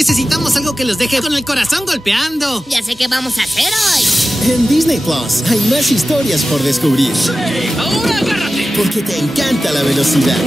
Necesitamos algo que los deje con el corazón golpeando. Ya sé qué vamos a hacer hoy. En Disney Plus hay más historias por descubrir. ¡Sí! ¡Ahora agárrate! Porque te encanta la velocidad.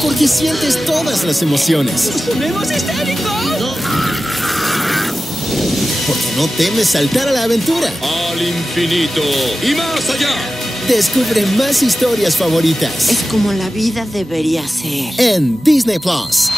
Porque sientes todas las emociones. ¡Nos ponemos histéricos! Porque no temes saltar a la aventura. Al infinito y más allá. Descubre más historias favoritas Es como la vida debería ser. en Disney Plus.